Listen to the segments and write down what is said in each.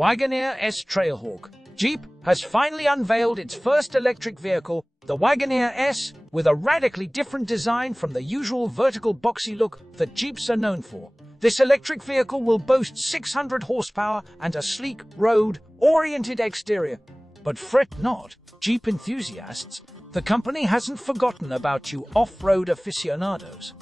Wagoneer S Trailhawk. Jeep has finally unveiled its first electric vehicle, the Wagoneer S, with a radically different design from the usual vertical boxy look that Jeeps are known for. This electric vehicle will boast 600 horsepower and a sleek, road-oriented exterior. But fret not, Jeep enthusiasts, the company hasn't forgotten about you off-road aficionados,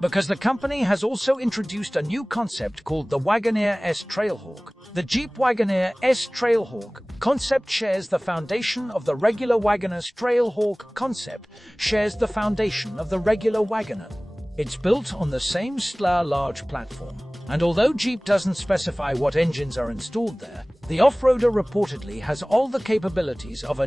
because the company has also introduced a new concept called the Wagoneer S Trailhawk. The Jeep Wagoneer S Trailhawk concept shares the foundation of the regular Wagoneer S Trailhawk concept, shares the foundation of the regular Wagoneer. It's built on the same STLA large platform, and although Jeep doesn't specify what engines are installed there, the off-roader reportedly has all the capabilities of a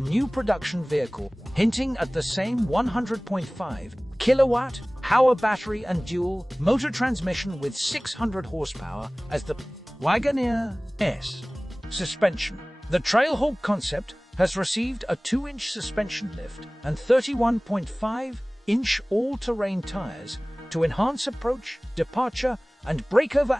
new production vehicle, hinting at the same 100.5 kilowatt hour battery and dual motor transmission with 600 horsepower as the Wagoneer S. Suspension. The Trailhawk concept has received a 2-inch suspension lift and 31.5-inch all-terrain tires to enhance approach, departure, and breakover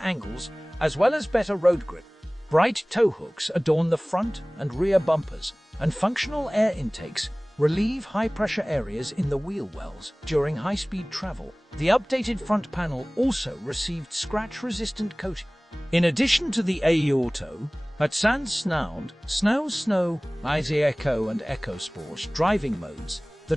angles, as well as better road grip. Bright tow hooks adorn the front and rear bumpers, and functional air intakes relieve high-pressure areas in the wheel wells during high-speed travel. The updated front panel also received scratch-resistant coating. In addition to the AE Auto, at Sans Sound, Snow Snow, Easy Echo and Echo Sport driving modes, the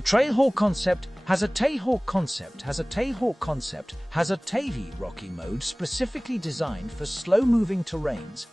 Trailhawk concept has a Tayhawk concept, has a Tayhawk concept, has a Tavy Rocky mode specifically designed for slow-moving terrains.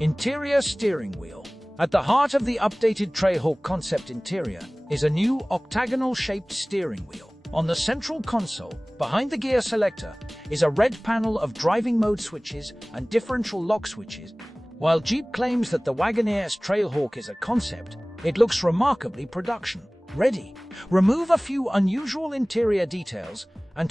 Interior steering wheel. At the heart of the updated Trailhawk concept interior is a new octagonal-shaped steering wheel. On the central console, behind the gear selector, is a red panel of driving mode switches and differential lock switches. While Jeep claims that the Wagoneer S Trailhawk is a concept, it looks remarkably production ready. Remove a few unusual interior details, and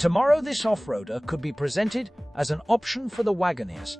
tomorrow this off-roader could be presented as an option for the Wagoneer S.